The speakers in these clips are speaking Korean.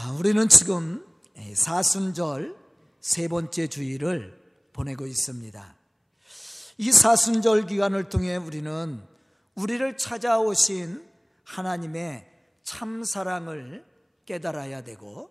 아, 우리는 지금 사순절 세 번째 주일을 보내고 있습니다. 이 사순절 기간을 통해 우리는 우리를 찾아오신 하나님의 참 사랑을 깨달아야 되고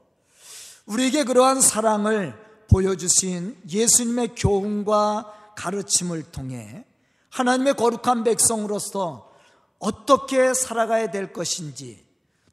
우리에게 그러한 사랑을 보여주신 예수님의 교훈과 가르침을 통해 하나님의 거룩한 백성으로서 어떻게 살아가야 될 것인지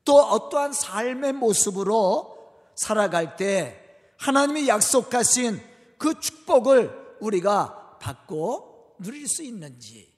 또 어떠한 삶의 모습으로 살아갈 때 하나님이 약속하신 그 축복을 우리가 받고 누릴 수 있는지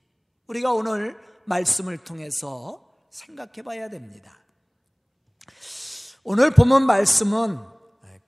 우리가 오늘 말씀을 통해서 생각해 봐야 됩니다. 오늘 본문 말씀은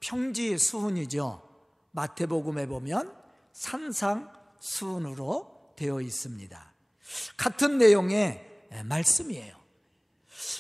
평지 수훈이죠. 마태복음에 보면 산상 수훈으로 되어 있습니다. 같은 내용의 말씀이에요.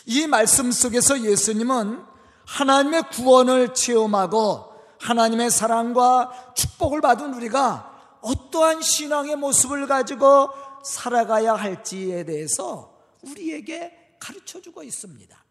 이 말씀 속에서 예수님은 하나님의 구원을 체험하고 하나님의 사랑과 축복을 받은 우리가 어떠한 신앙의 모습을 가지고 살아가야 할지에 대해서 우리에게 가르쳐 주고 있습니다.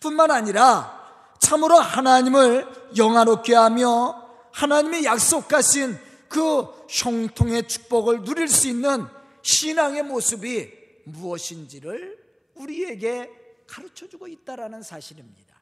뿐만 아니라 참으로 하나님을 영화롭게 하며 하나님의 약속하신 그 형통의 축복을 누릴 수 있는 신앙의 모습이 무엇인지를 우리에게 가르쳐 주고 있다라는 사실입니다.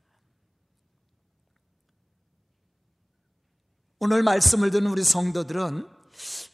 오늘 말씀을 듣는 우리 성도들은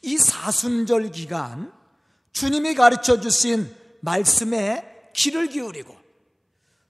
이 사순절 기간 주님이 가르쳐 주신 말씀에 귀를 기울이고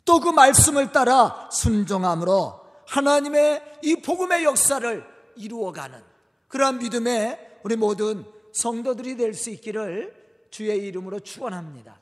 또 그 말씀을 따라 순종함으로 하나님의 이 복음의 역사를 이루어가는 그러한 믿음의 우리 모든 성도들이 될 수 있기를 주의 이름으로 축원합니다.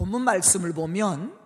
본문 말씀을 보면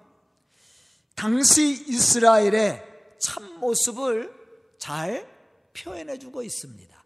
당시 이스라엘의 참 모습을 잘 표현해 주고 있습니다.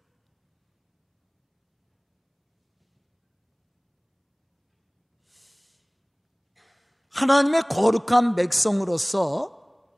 하나님의 거룩한 백성으로서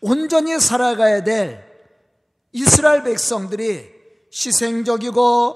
온전히 살아가야 될 이스라엘 백성들이 희생적이고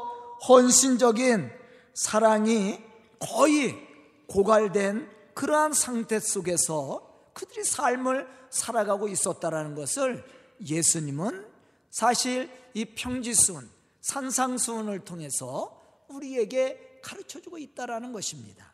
헌신적인 사랑이 거의 고갈된 그러한 상태 속에서 그들이 삶을 살아가고 있었다라는 것을 예수님은 사실 이 평지순, 산상순을 통해서 우리에게 가르쳐 주고 있다라는 것입니다.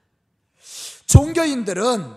종교인들은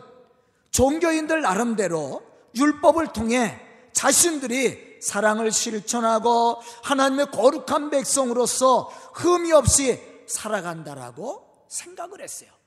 종교인들 나름대로 율법을 통해 자신들이 사랑을 실천하고 하나님의 거룩한 백성으로서 흠이 없이 살아간다라고 생각을 했어요.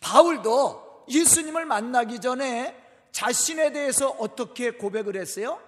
바울도 예수님을 만나기 전에 자신에 대해서 어떻게 고백을 했어요?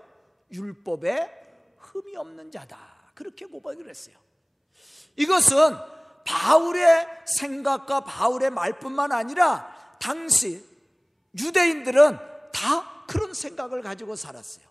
율법에 흠이 없는 자다. 그렇게 고백을 했어요. 이것은 바울의 생각과 바울의 말뿐만 아니라 당시 유대인들은 다 그런 생각을 가지고 살았어요.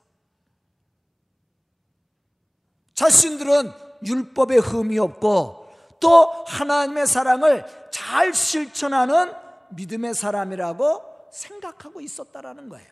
자신들은 율법에 흠이 없고 또 하나님의 사랑을 잘 실천하는 믿음의 사람이라고 생각하고 있었다라는 거예요.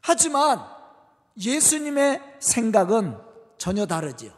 하지만 예수님의 생각은 전혀 다르지요.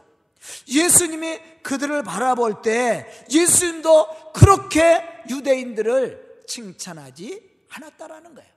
예수님이 그들을 바라볼 때 예수님도 그렇게 유대인들을 칭찬하지 않았다라는 거예요.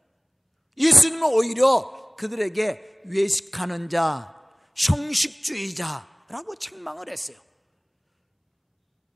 예수님은 오히려 그들에게 외식하는 자, 형식주의자라고 책망을 했어요.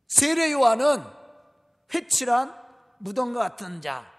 세례 요한은 회칠한 무덤과 같은 자.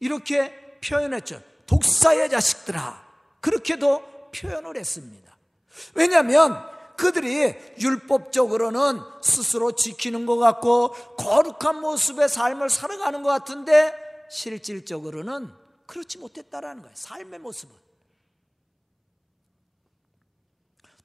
이렇게 표현했죠. 독사의 자식들아. 그렇게도 표현을 했습니다. 왜냐하면 그들이 율법적으로는 스스로 지키는 것 같고 거룩한 모습의 삶을 살아가는 것 같은데 실질적으로는 그렇지 못했다라는 거예요. 삶의 모습은.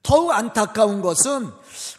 더욱 안타까운 것은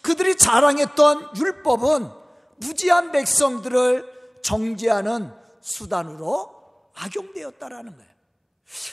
그들이 자랑했던 율법은 무지한 백성들을 정죄하는 수단으로 악용되었다라는 거예요.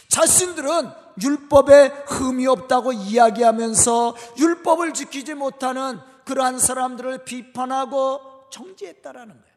자신들은 율법에 흠이 없다고 이야기하면서 율법을 지키지 못하는 그러한 사람들을 비판하고 정죄했다라는 거예요.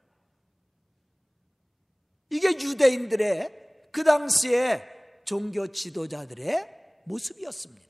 이게 유대인들의 그 당시에 종교 지도자들의 모습이었습니다.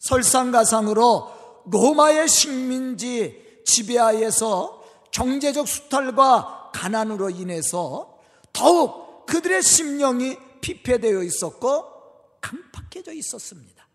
설상가상으로 로마의 식민지 지배하에서 경제적 수탈과 가난으로 인해서 더욱 그들의 심령이 피폐되어 있었고 강팍해져 있었습니다.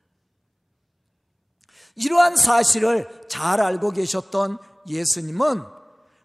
이러한 사실을 잘 알고 계셨던 예수님은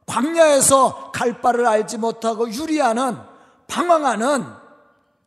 광야에서 갈 바를 알지 못하고 유리하는 방황하는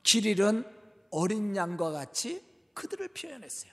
길 잃은 어린 양과 같이 그들을 표현했어요.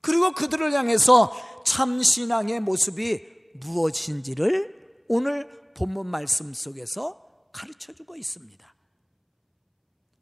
그리고 그들을 향해서 참 신앙의 모습이 무엇인지를 오늘 본문 말씀 속에서 가르쳐 주고 있습니다.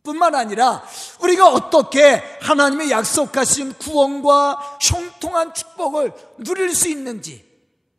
뿐만 아니라 우리가 어떻게 하나님의 약속하신 구원과 형통한 축복을 누릴 수 있는지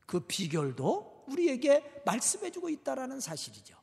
그 비결도 우리에게 말씀해 주고 있다라는 사실이죠.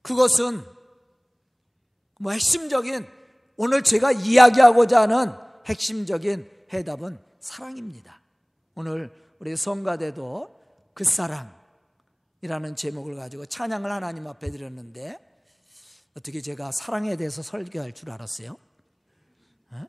그것은 뭐 핵심적인 오늘 제가 이야기하고자 하는 핵심적인 해답은 사랑입니다. 오늘 우리 성가대도 그 사랑이라는 제목을 가지고 찬양을 하나님 앞에 드렸는데 어떻게 제가 사랑에 대해서 설교할 줄 알았어요? 어?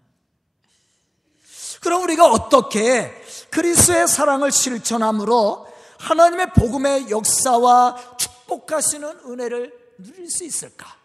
그럼 우리가 어떻게 그리스의 사랑을 실천함으로 하나님의 복음의 역사와 축복하시는 은혜를 누릴 수 있을까?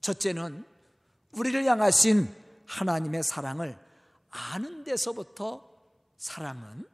첫째는 우리를 향하신 하나님의 사랑을 아는 데서부터 사랑은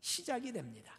시작이 됩니다.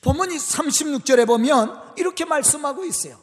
본문 36절에 보면 이렇게 말씀하고 있어요.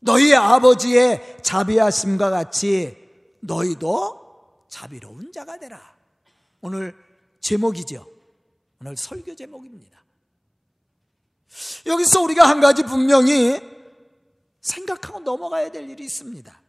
너희 아버지의 자비하심과 같이 너희도 자비로운 자가 되라. 오늘 제목이죠. 오늘 설교 제목입니다. 여기서 우리가 한 가지 분명히 생각하고 넘어가야 될 일이 있습니다.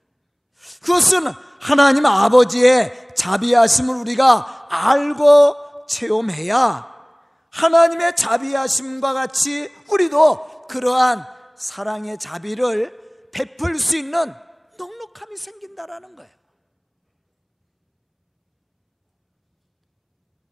그것은 하나님 아버지의 자비하심을 우리가 알고 체험해야 하나님의 자비하심과 같이 우리도 그러한 사랑의 자비를 베풀 수 있는 넉넉함이 생긴다라는 거예요.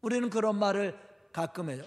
우리는 그런 말을 가끔 해요.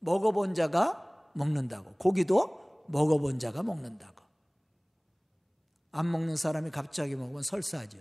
먹어본 자가 먹는다고. 고기도 먹어본 자가 먹는다고. 안 먹는 사람이 갑자기 먹으면 설사하죠.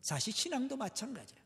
사실 신앙도 마찬가지예요.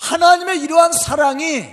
하나님의 이러한 사랑이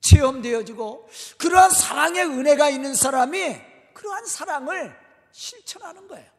체험되어지고 그러한 사랑의 은혜가 있는 사람이 그러한 사랑을 실천하는 거예요.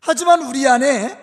하지만 우리 안에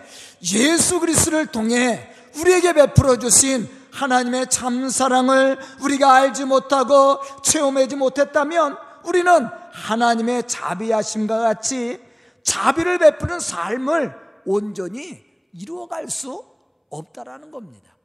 예수 그리스도를 통해 우리에게 베풀어 주신 하나님의 참 사랑을 우리가 알지 못하고 체험하지 못했다면 우리는 하나님의 자비하심과 같이 자비를 베푸는 삶을 온전히 이루어갈 수 없다라는 겁니다.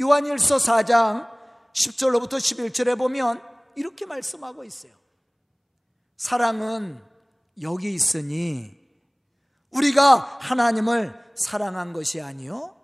요한일서 4장 10절로부터 11절에 보면 이렇게 말씀하고 있어요. 사랑은 여기 있으니 우리가 하나님을 사랑한 것이 아니요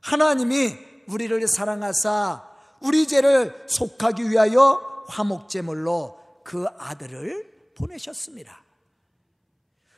하나님이 우리를 사랑하사 우리 죄를 속하기 위하여 화목제물로 그 아들을 보내셨습니다.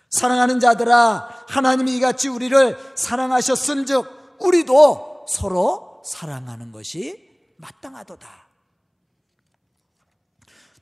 사랑하는 자들아 하나님이 이같이 우리를 사랑하셨은 즉 우리도 서로 사랑하는 것이 마땅하도다.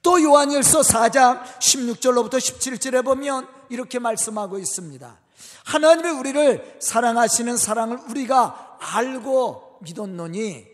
또 요한일서 4장 16절로부터 17절에 보면 이렇게 말씀하고 있습니다. 하나님이 우리를 사랑하시는 사랑을 우리가 알고 믿었노니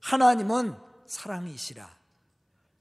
하나님은 사랑이시라.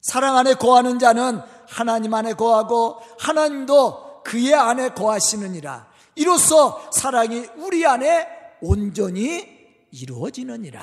사랑 안에 거하는 자는 하나님 안에 거하고 하나님도 그의 안에 거하시느니라. 이로써 사랑이 우리 안에 온전히 이루어지느니라.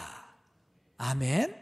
아멘.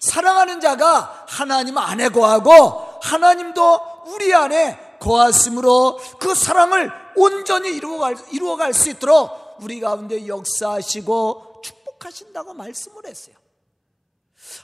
사랑하는 자가 하나님 안에 거하고 하나님도 우리 안에 거하심으로 그 사랑을 온전히 이루어갈, 이루어갈 수 있도록 우리 가운데 역사하시고 축복하신다고 말씀을 했어요.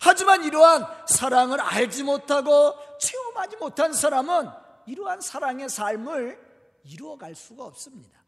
하지만 이러한 사랑을 알지 못하고 체험하지 못한 사람은 이러한 사랑의 삶을 이루어갈 수가 없습니다.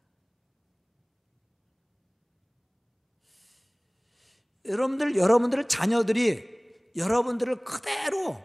여러분들, 여러분들의 자녀들이 여러분들을 그대로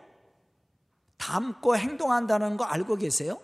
담고 행동한다는 거 알고 계세요?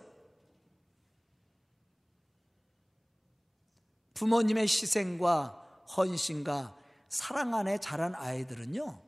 부모님의 희생과 헌신과 사랑 안에 자란 아이들은요,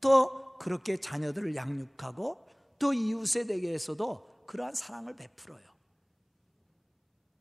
또 그렇게 자녀들을 양육하고 또 이웃에 대해서도 그러한 사랑을 베풀어요.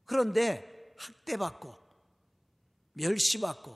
그런데 학대받고 멸시받고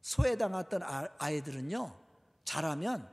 소외당했던 아, 아이들은요, 자라면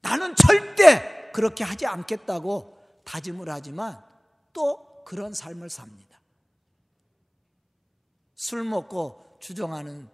나는 절대 그렇게 하지 않겠다고 다짐을 하지만 또 그런 삶을 삽니다. 술 먹고 주정하는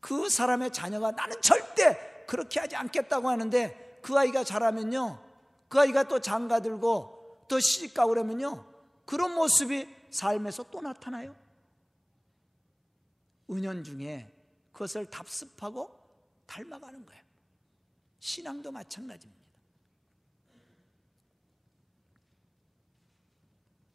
그 사람의 자녀가 나는 절대 그렇게 하지 않겠다고 하는데 그 아이가 자라면요, 그 아이가 또 장가 들고 또 시집 가고 그러면요, 그런 모습이 삶에서 또 나타나요. 은연 중에 그것을 답습하고 닮아가는 거예요. 신앙도 마찬가지입니다.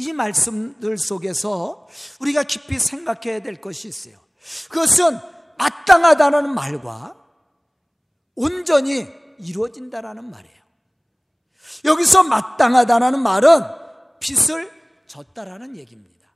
이 말씀들 속에서 우리가 깊이 생각해야 될 것이 있어요. 그것은 마땅하다는 말과 온전히 이루어진다라는 말이에요. 여기서 마땅하다는 말은 빚을 졌다라는 얘기입니다.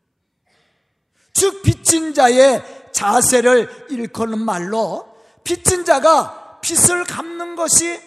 즉 빚진 자의 자세를 일컫는 말로 빚진 자가 빚을 갚는 것이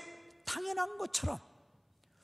당연한 것처럼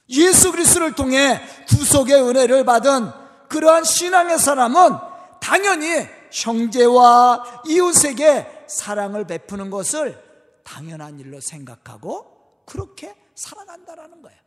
예수 그리스도를 통해 구속의 은혜를 받은 그러한 신앙의 사람은 당연히 형제와 이웃에게 사랑을 베푸는 것을 당연한 일로 생각하고 그렇게 살아간다라는 거예요.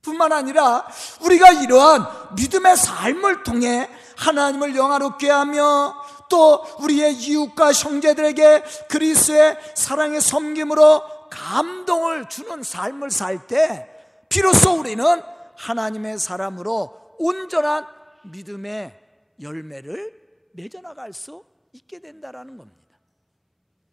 뿐만 아니라 우리가 이러한 믿음의 삶을 통해 하나님을 영화롭게 하며 또 우리의 이웃과 형제들에게 그리스의 사랑의 섬김으로 감동을 주는 삶을 살 때 비로소 우리는 하나님의 사람으로 온전한 믿음의 열매를 맺어나갈 수 있게 된다라는 겁니다.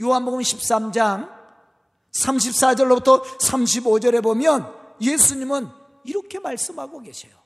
요한복음 13장 34절로부터 35절에 보면 예수님은 이렇게 말씀하고 계세요.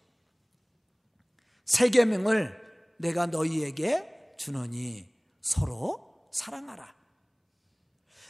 세 계명을 내가 너희에게 주노니 서로 사랑하라.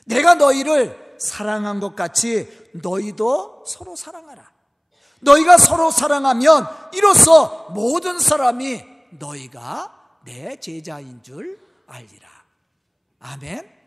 내가 너희를 사랑한 것 같이 너희도 서로 사랑하라. 너희가 서로 사랑하면 이로써 모든 사람이 너희가 내 제자인 줄 알리라. 아멘.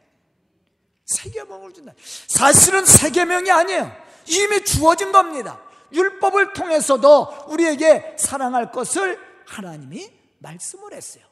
세계명을 준다. 사실은 세계명이 아니에요. 이미 주어진 겁니다. 율법을 통해서도 우리에게 사랑할 것을 하나님이 말씀을 했어요.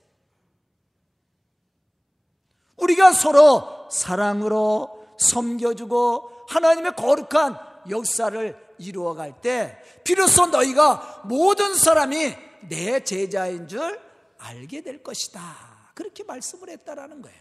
우리가 서로 사랑으로 섬겨주고 하나님의 거룩한 역사를 이루어갈 때 비로소 너희가 모든 사람이 내 제자인 줄 알게 될 것이다. 그렇게 말씀을 했다라는 거예요.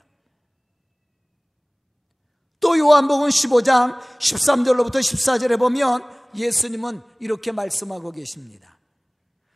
또 요한복음 15장 13절로부터 14절에 보면 예수님은 이렇게 말씀하고 계십니다.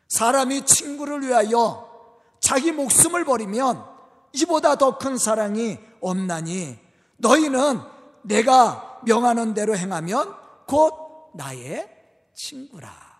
사람이 친구를 위하여 자기 목숨을 버리면 이보다 더 큰 사랑이 없나니 너희는 내가 명하는 대로 행하면 곧 나의 친구라.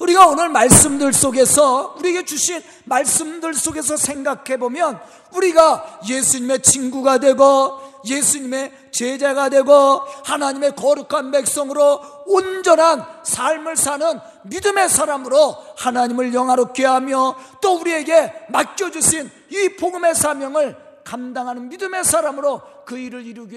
우리가 오늘 말씀들 속에서 우리에게 주신 말씀들 속에서 생각해 보면 우리가 예수님의 친구가 되고 예수님의 제자가 되고 하나님의 거룩한 백성으로 온전한 삶을 사는 믿음의 사람으로 하나님을 영화롭게 하며 또 우리에게 맡겨주신 이 복음의 사명을 감당하는 믿음의 사람으로 그 일을 이루기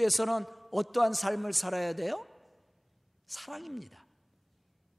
위해서는 어떠한 삶을 살아야 돼요? 사랑입니다.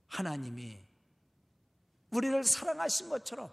하나님이 우리를 사랑하신 것처럼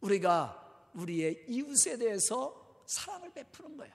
우리가 우리의 이웃에 대해서 사랑을 베푸는 거예요.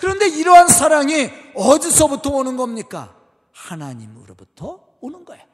그런데 이러한 사랑이 어디서부터 오는 겁니까? 하나님으로부터 오는 거예요.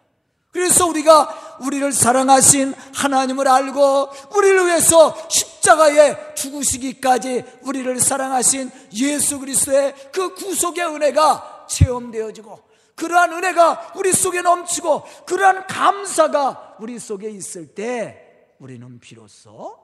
그래서 우리가 우리를 사랑하신 하나님을 알고 우리를 위해서 십자가에 죽으시기까지 우리를 사랑하신 예수 그리스도의 그 구속의 은혜가 체험되어지고 그러한 은혜가 우리 속에 넘치고 그러한 감사가 우리 속에 있을 때 우리는 비로소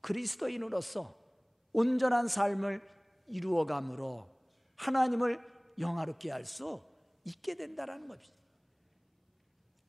그리스도인으로서 온전한 삶을 이루어감으로 하나님을 영화롭게 할 수 있게 된다는 것입니다.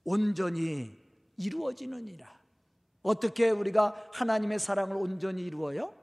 온전히 이루어지느니라. 어떻게 우리가 하나님의 사랑을 온전히 이루어요?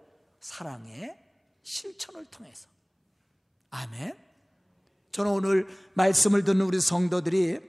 사랑의 실천을 통해서. 아멘. 저는 오늘 말씀을 듣는 우리 성도들이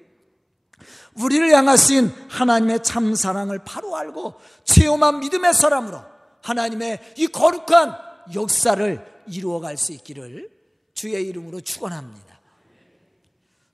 우리를 향하신 하나님의 참 사랑을 바로 알고 체험한 믿음의 사람으로 하나님의 이 거룩한 역사를 이루어갈 수 있기를 주의 이름으로 축원합니다.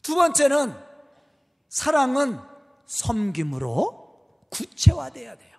두 번째는 사랑은 섬김으로 구체화돼야 돼요.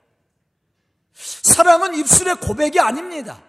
사랑은 입술의 고백이 아닙니다.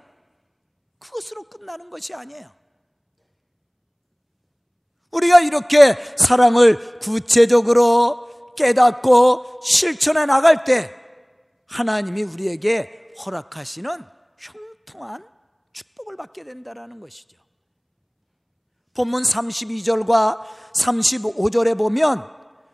그것으로 끝나는 것이 아니에요. 우리가 이렇게 사랑을 구체적으로 깨닫고 실천해 나갈 때 하나님이 우리에게 허락하시는 형통한 축복을 받게 된다는 것이죠. 본문 32절과 35절에 보면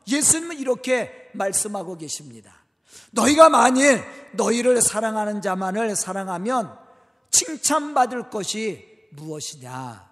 예수님은 이렇게 말씀하고 계십니다. 너희가 만일 너희를 사랑하는 자만을 사랑하면 칭찬받을 것이 무엇이냐?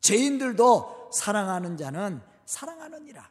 죄인들도 사랑하는 자는 사랑하느니라.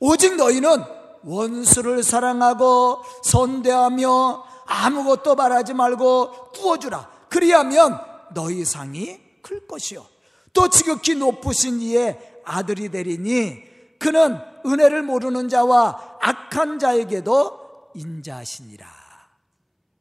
오직 너희는 원수를 사랑하고 선대하며 아무것도 말하지 말고 구워주라. 그리하면 너희 상이 클 것이요. 또 지극히 높으신 이의 아들이 되리니 그는 은혜를 모르는 자와 악한 자에게도 인자하시니라.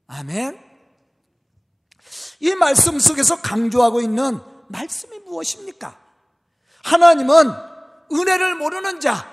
아멘. 이 말씀 속에서 강조하고 있는 말씀이 무엇입니까? 하나님은 은혜를 모르는 자,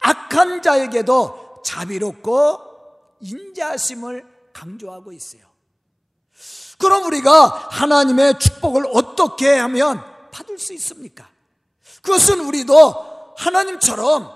악한 자에게도 자비롭고 인자심을 강조하고 있어요. 그럼 우리가 하나님의 축복을 어떻게 하면 받을 수 있습니까? 그것은 우리도 하나님처럼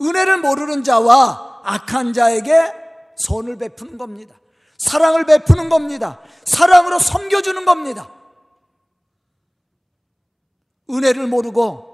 은혜를 모르는 자와 악한 자에게 선을 베푸는 겁니다. 사랑을 베푸는 겁니다. 사랑으로 섬겨주는 겁니다. 은혜를 모르고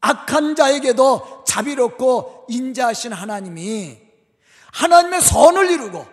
악한 자에게도 자비롭고 인자하신 하나님이 하나님의 선을 이루고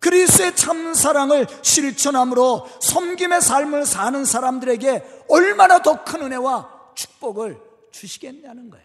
그리스의 참 사랑을 실천함으로 섬김의 삶을 사는 사람들에게 얼마나 더 큰 은혜와 축복을 주시겠냐는 거예요.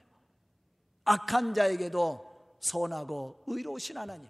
악한 자에게도 선하고 의로우신 하나님.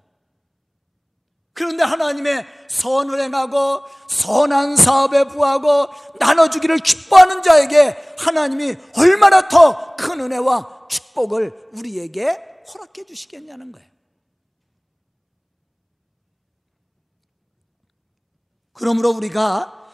그런데 하나님의 선을 행하고 선한 사업에 부하고 나눠주기를 기뻐하는 자에게 하나님이 얼마나 더 큰 은혜와 축복을 우리에게 허락해 주시겠냐는 거예요. 그러므로 우리가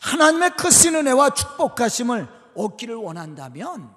하나님의 크신 은혜와 축복하심을 얻기를 원한다면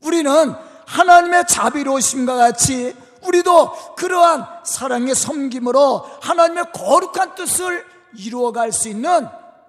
우리는 하나님의 자비로우심과 같이 우리도 그러한 사랑의 섬김으로 하나님의 거룩한 뜻을 이루어갈 수 있는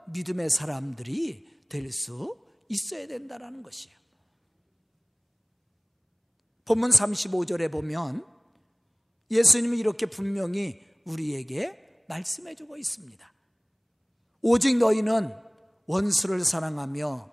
믿음의 사람들이 될 수 있어야 된다는 것이에요. 본문 35절에 보면 예수님이 이렇게 분명히 우리에게 말씀해 주고 있습니다. 오직 너희는 원수를 사랑하며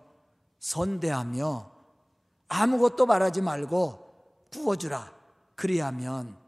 선대하며 아무것도 말하지 말고 구워주라. 그리하면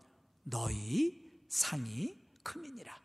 너희 상이 크민이라.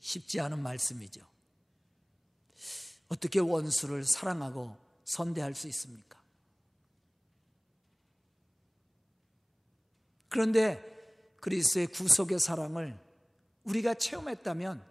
쉽지 않은 말씀이죠. 어떻게 원수를 사랑하고 선대할 수 있습니까? 그런데 그리스의 구속의 사랑을 우리가 체험했다면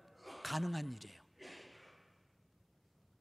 가능한 일이에요.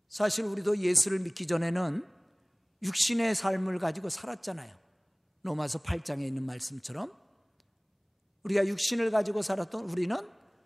사실 우리도 예수를 믿기 전에는 육신의 삶을 가지고 살았잖아요. 로마서 8장에 있는 말씀처럼 우리가 육신을 가지고 살았던 우리는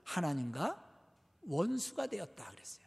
하나님과 원수가 되었다 그랬어요.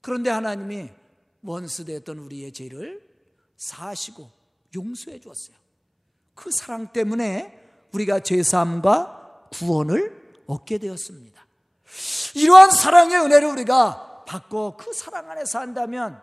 그런데 하나님이 원수 되었던 우리의 죄를 사시고 용서해 주었어요. 그 사랑 때문에 우리가 죄사함과 구원을 얻게 되었습니다. 이러한 사랑의 은혜를 우리가 받고 그 사랑 안에서 한다면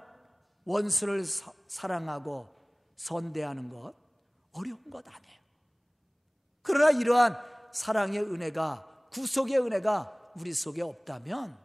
원수를 사, 사랑하고 선대하는 것 어려운 것 아니에요. 그러나 이러한 사랑의 은혜가 구속의 은혜가 우리 속에 없다면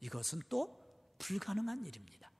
이것은 또 불가능한 일입니다.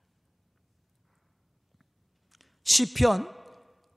시편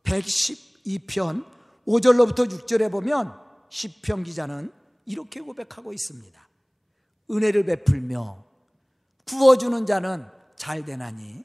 112편 5절로부터 6절에 보면 시편 기자는 이렇게 고백하고 있습니다. 은혜를 베풀며 구워주는 자는 잘 되나니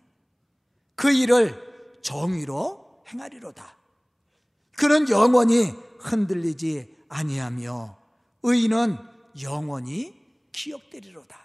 그 일을 정의로 행하리로다. 그는 영원히 흔들리지 아니하며 의인은 영원히 기억되리로다.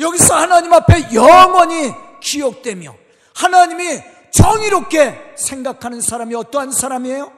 여기서 하나님 앞에 영원히 기억되며 하나님이 정의롭게 생각하는 사람이 어떠한 사람이에요?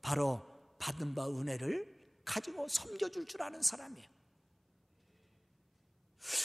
바로 받은 바 은혜를 가지고 섬겨줄 줄 아는 사람이에요.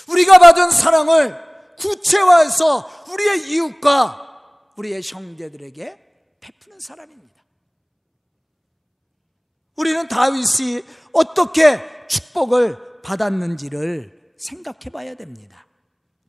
우리가 받은 사랑을 구체화해서 우리의 이웃과 우리의 형제들에게 베푸는 사람입니다. 우리는 다윗이 어떻게 축복을 받았는지를 생각해 봐야 됩니다.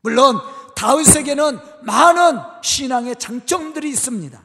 물론 다윗에게는 많은 신앙의 장점들이 있습니다.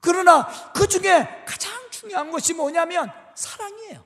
그러나 그 중에 가장 중요한 것이 뭐냐면 사랑이에요.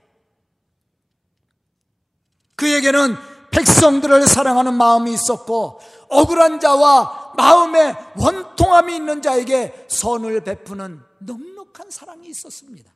그에게는 백성들을 사랑하는 마음이 있었고 억울한 자와 마음에 원통함이 있는 자에게 선을 베푸는 넉넉한 사랑이 있었습니다.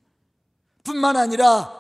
뿐만 아니라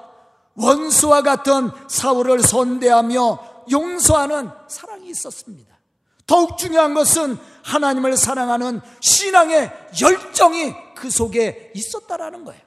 원수와 같은 사울을 선대하며 용서하는 사랑이 있었습니다. 더욱 중요한 것은 하나님을 사랑하는 신앙의 열정이 그 속에 있었다라는 거예요.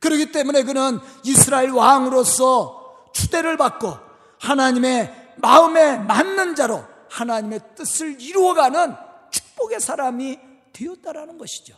그렇기 때문에 그는 이스라엘 왕으로서 추대를 받고 하나님의 마음에 맞는 자로 하나님의 뜻을 이루어가는 축복의 사람이 되었다라는 것이죠.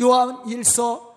요한 1서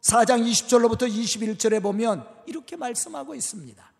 4장 20절로부터 21절에 보면 이렇게 말씀하고 있습니다.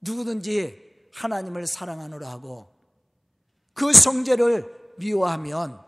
누구든지 하나님을 사랑하노라 하고 그 성제를 미워하면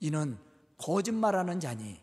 이는 거짓말하는 자니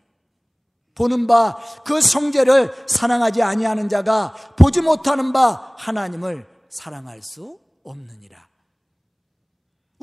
보는 바 그 성제를 사랑하지 아니하는 자가 보지 못하는 바 하나님을 사랑할 수 없느니라.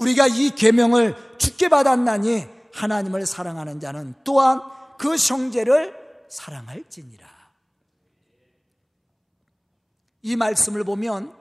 우리가 이 계명을 죽게 받았나니 하나님을 사랑하는 자는 또한 그 성제를 사랑할지니라. 이 말씀을 보면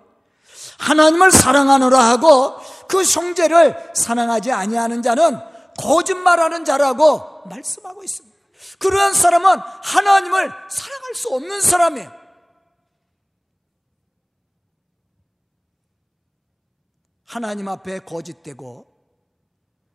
하나님을 사랑하노라 하고 그 형제를 사랑하지 아니하는 자는 거짓말하는 자라고 말씀하고 있습니다. 그러한 사람은 하나님을 사랑할 수 없는 사람이에요. 하나님 앞에 거짓되고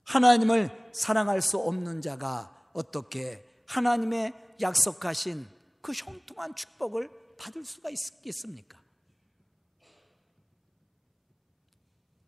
하나님을 사랑할 수 없는 자가 어떻게 하나님의 약속하신 그 형통한 축복을 받을 수가 있겠습니까?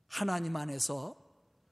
하나님 안에서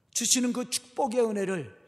주시는 그 축복의 은혜를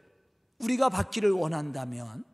우리가 받기를 원한다면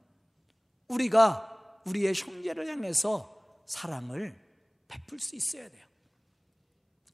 우리가 우리의 형제를 향해서 사랑을 베풀 수 있어야 돼요.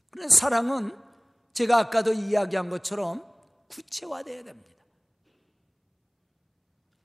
그런 사랑은 제가 아까도 이야기한 것처럼 구체화되어야 됩니다.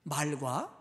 말과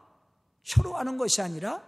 혀로 하는 것이 아니라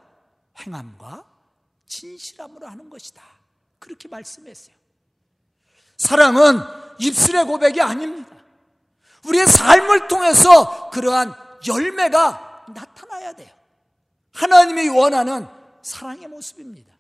행함과 진실함으로 하는 것이다. 그렇게 말씀했어요. 사랑은 입술의 고백이 아닙니다. 우리의 삶을 통해서 그러한 열매가 나타나야 돼요. 하나님이 원하는 사랑의 모습입니다.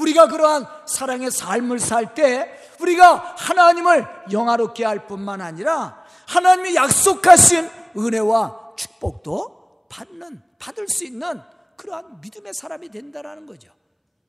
우리가 그러한 사랑의 삶을 살 때 우리가 하나님을 영화롭게 할 뿐만 아니라 하나님이 약속하신 은혜와 축복도 받는 받을 수 있는 그러한 믿음의 사람이 된다라는 거죠.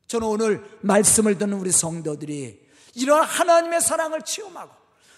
저는 오늘 말씀을 듣는 우리 성도들이 이런 하나님의 사랑을 체험하고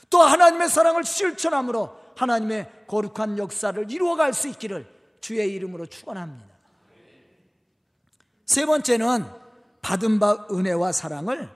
또 하나님의 사랑을 실천함으로 하나님의 거룩한 역사를 이루어갈 수 있기를 주의 이름으로 축원합니다. 세 번째는 받은 바 은혜와 사랑을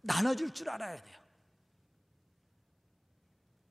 나눠줄 줄 알아야 돼요.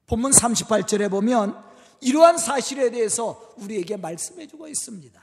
본문 38절에 보면 이러한 사실에 대해서 우리에게 말씀해 주고 있습니다.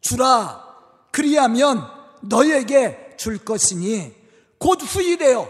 주라, 그리하면 너에게 줄 것이니 곧 후일되어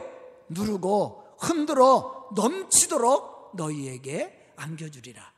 누르고 흔들어 넘치도록 너희에게 안겨주리라.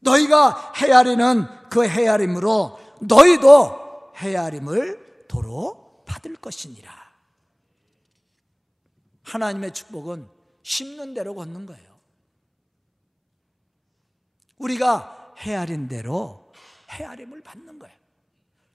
너희가 헤아리는 그 헤아림으로 너희도 헤아림을 도로 받을 것이니라. 하나님의 축복은 심는 대로 걷는 거예요. 우리가 헤아린 대로 헤아림을 받는 거예요.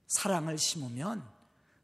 사랑을 심으면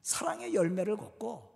사랑의 열매를 걷고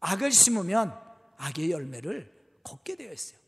악을 심으면 악의 열매를 걷게 되어 있어요.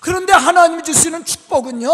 그런데 하나님이 주시는 축복은요,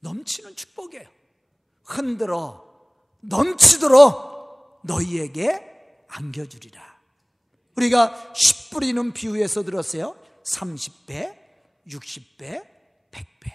넘치는 축복이에요. 흔들어 넘치도록 너희에게 안겨주리라. 우리가 10뿌리는 비유에서 들었어요. 30배, 60배, 100배.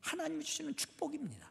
하나님이 주시는 축복입니다.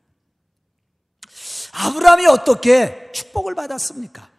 아브라함이 어떻게 축복을 받았습니까?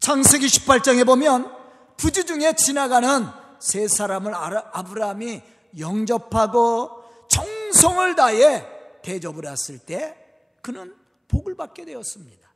창세기 18장에 보면 부지 중에 지나가는 세 사람을 아브라함이 영접하고 정성을 다해 대접을 했을 때 그는 복을 받게 되었습니다.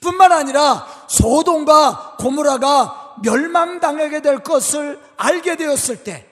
뿐만 아니라 소돔과 고무라가 멸망당하게 될 것을 알게 되었을 때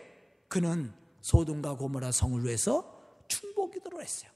그는 소돔과 고무라 성을 위해서 충복기도를 했어요.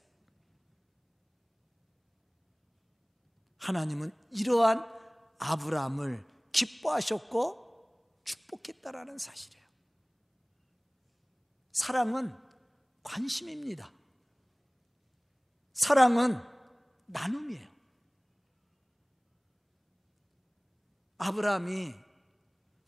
하나님은 이러한 아브라함을 기뻐하셨고 축복했다라는 사실이에요. 사랑은 관심입니다. 사랑은 나눔이에요. 아브라함이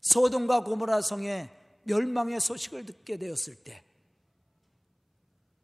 소돔과 고모라 성의 멸망의 소식을 듣게 되었을 때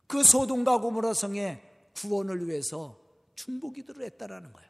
그 소돔과 고모라 성의 구원을 위해서 중보기도를 했다라는 거예요.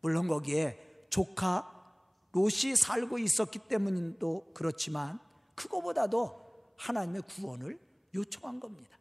물론 거기에 조카 롯이 살고 있었기 때문도 그렇지만 그거보다도 하나님의 구원을 요청한 겁니다.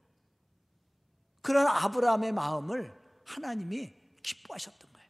그런 아브라함의 마음을 하나님이 기뻐하셨던 거예요.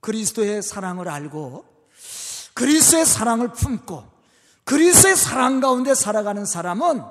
그리스도의 사랑을 알고 그리스도의 사랑을 품고 그리스도의 사랑 가운데 살아가는 사람은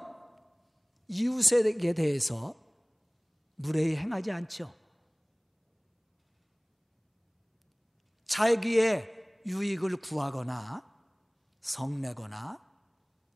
이웃에게 대해서 무례히 행하지 않죠. 자기의 유익을 구하거나 성내거나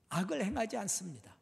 악을 행하지 않습니다.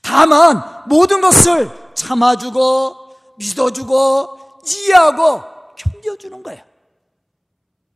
다만 모든 것을 참아주고 믿어주고 이해하고 견뎌주는 거예요.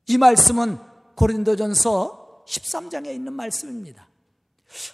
이 말씀은 고린도전서 13장에 있는 말씀입니다.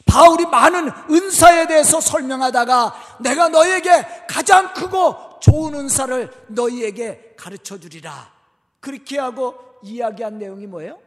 바울이 많은 은사에 대해서 설명하다가 내가 너에게 가장 크고 좋은 은사를 너희에게 가르쳐 주리라. 그렇게 하고 이야기한 내용이 뭐예요?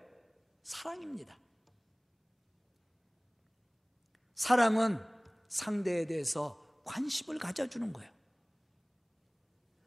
사랑입니다. 사랑은 상대에 대해서 관심을 가져주는 거예요.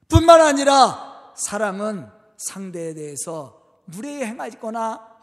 뿐만 아니라 사랑은 상대에 대해서 무례히 행하거나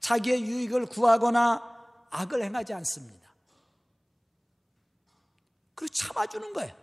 자기의 유익을 구하거나 악을 행하지 않습니다. 그리고 참아주는 거예요.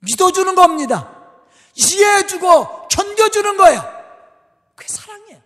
믿어주는 겁니다. 이해해주고 견뎌주는 거예요. 그게 사랑이에요.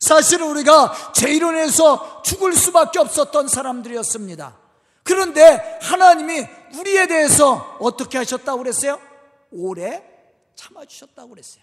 사실은 우리가 제1원에서 죽을 수밖에 없었던 사람들이었습니다. 그런데 하나님이 우리에 대해서 어떻게 하셨다고 그랬어요? 오래 참아주셨다고 그랬어요.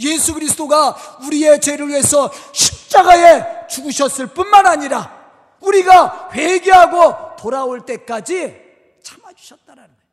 예수 그리스도가 우리의 죄를 위해서 십자가에 죽으셨을 뿐만 아니라 우리가 회개하고 돌아올 때까지 참아주셨다라는 거예요.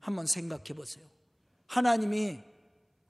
한번 생각해 보세요. 하나님이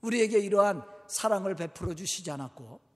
우리에게 이러한 사랑을 베풀어 주시지 않았고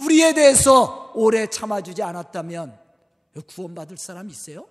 우리에 대해서 오래 참아주지 않았다면 구원받을 사람 있어요?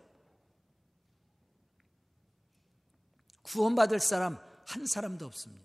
구원받을 사람 한 사람도 없습니다.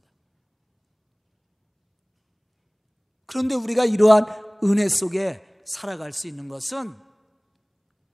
그런데 우리가 이러한 은혜 속에 살아갈 수 있는 것은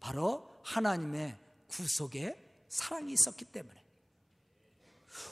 바로 하나님의 구속의 사랑이 있었기 때문에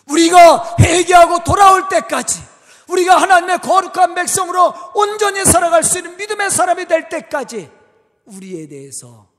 우리가 회개하고 돌아올 때까지 우리가 하나님의 거룩한 백성으로 온전히 살아갈 수 있는 믿음의 사람이 될 때까지 우리에 대해서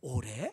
오래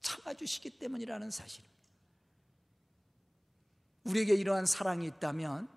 참아주시기 때문이라는 사실입니다. 우리에게 이러한 사랑이 있다면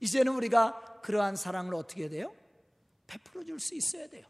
이제는 우리가 그러한 사랑을 어떻게 돼요? 베풀어 줄 수 있어야 돼요.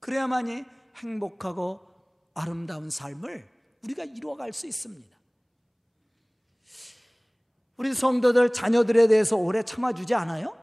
그래야만이 행복하고 아름다운 삶을 우리가 이루어갈 수 있습니다. 우리 성도들 자녀들에 대해서 오래 참아주지 않아요?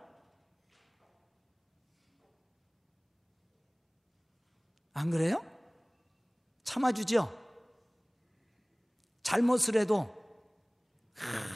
안 그래요? 참아주죠? 잘못을 해도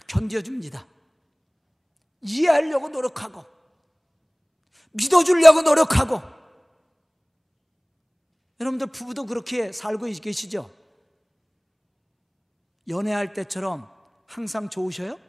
견뎌줍니다. 이해하려고 노력하고, 믿어주려고 노력하고. 여러분들 부부도 그렇게 살고 계시죠? 연애할 때처럼 항상 좋으셔요?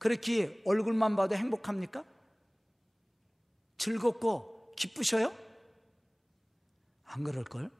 그렇게 얼굴만 봐도 행복합니까? 즐겁고 기쁘셔요? 안 그럴걸?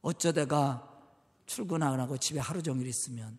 어쩌다가 출근 안 하고 집에 하루 종일 있으면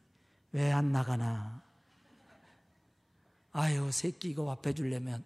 왜 안 나가나? 아유, 새끼 이거 밥해 주려면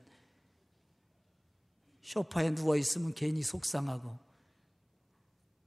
쇼파에 누워 있으면 괜히 속상하고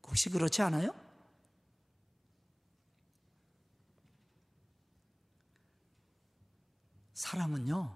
혹시 그렇지 않아요? 사랑은요,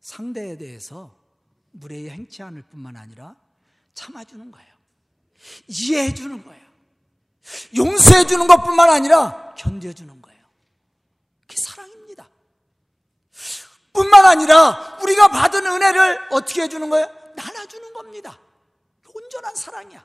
상대에 대해서 무례히 행치 않을 뿐만 아니라 참아주는 거예요. 이해해주는 거예요. 용서해주는 것 뿐만 아니라 견뎌주는 거예요. 그게 사랑입니다. 뿐만 아니라 우리가 받은 은혜를 어떻게 해주는 거예요? 나눠주는 겁니다. 온전한 사랑이야.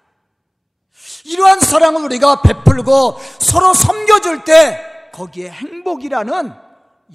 이러한 사랑을 우리가 베풀고 서로 섬겨줄 때 거기에 행복이라는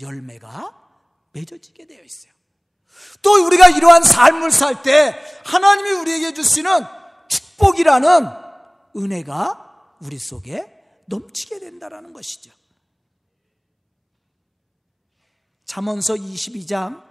열매가 맺어지게 되어 있어요. 또 우리가 이러한 삶을 살 때 하나님이 우리에게 주시는 축복이라는 은혜가 우리 속에 넘치게 된다라는 것이죠. 잠언서 22장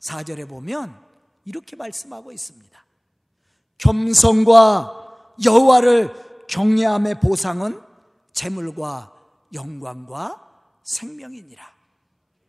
4절에 보면 이렇게 말씀하고 있습니다. 겸손과 여호와를 경외함의 보상은 재물과 영광과 생명이니라.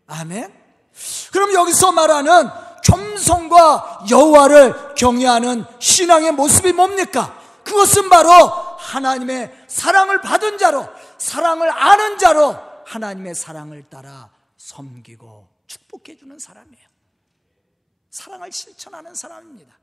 아멘. 그럼 여기서 말하는 겸손과 여호와를 경외하는 신앙의 모습이 뭡니까? 그것은 바로 하나님의 사랑을 받은 자로 사랑을 아는 자로 하나님의 사랑을 따라 섬기고 축복해 주는 사람이에요. 사랑을 실천하는 사람입니다.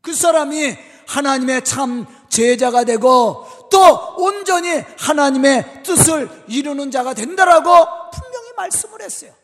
그 사람이 하나님의 참 제자가 되고 또 온전히 하나님의 뜻을 이루는 자가 된다라고 분명히 말씀을 했어요.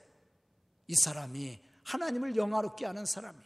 이 사람이 하나님을 영화롭게 하는 사람이에요.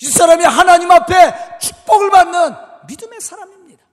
이 사람이 하나님 앞에 축복을 받는 믿음의 사람입니다.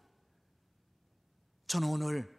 저는 오늘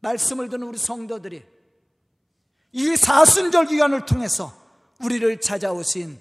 말씀을 듣는 우리 성도들이 이 사순절 기간을 통해서 우리를 찾아오신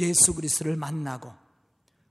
예수 그리스도를 만나고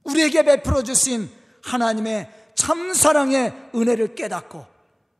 우리에게 베풀어 주신 하나님의 참 사랑의 은혜를 깨닫고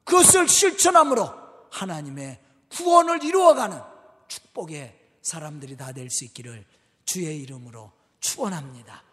그것을 실천함으로 하나님의 구원을 이루어가는 축복의 사람들이 다 될 수 있기를 주의 이름으로 축원합니다.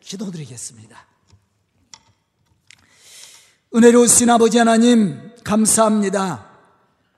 기도드리겠습니다. 은혜로우신 아버지 하나님 감사합니다.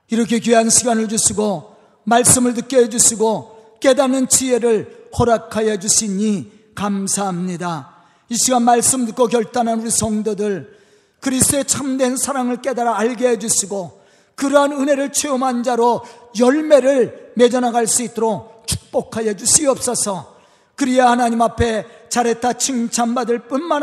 이렇게 귀한 시간을 주시고 말씀을 듣게 해주시고 깨닫는 지혜를 허락하여 주시니 감사합니다. 이 시간 말씀 듣고 결단한 우리 성도들 그리스의 참된 사랑을 깨달아 알게 해주시고 그러한 은혜를 체험한 자로 열매를 맺어나갈 수 있도록 축복하여 주시옵소서 그리야 하나님 앞에 잘했다 칭찬받을 뿐만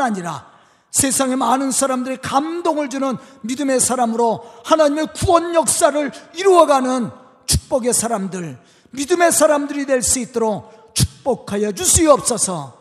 아니라 세상에 많은 사람들이 감동을 주는 믿음의 사람으로 하나님의 구원 역사를 이루어가는 축복의 사람들, 믿음의 사람들이 될 수 있도록 축복하여 주시옵소서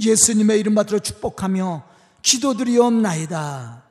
예수님의 이름 받들어 축복하며 기도드리옵나이다.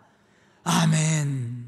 아멘.